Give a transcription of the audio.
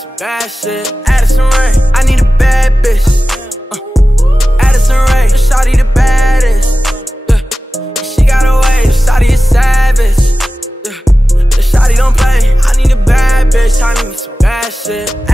some bad shit. Addison Rae, I need a bad bitch. Uh, Addison Rae, Shawty the baddest. Yeah. She got a way, Shawty is savage. Yeah. The Shawty don't play. I need a bad bitch. I need some bad shit.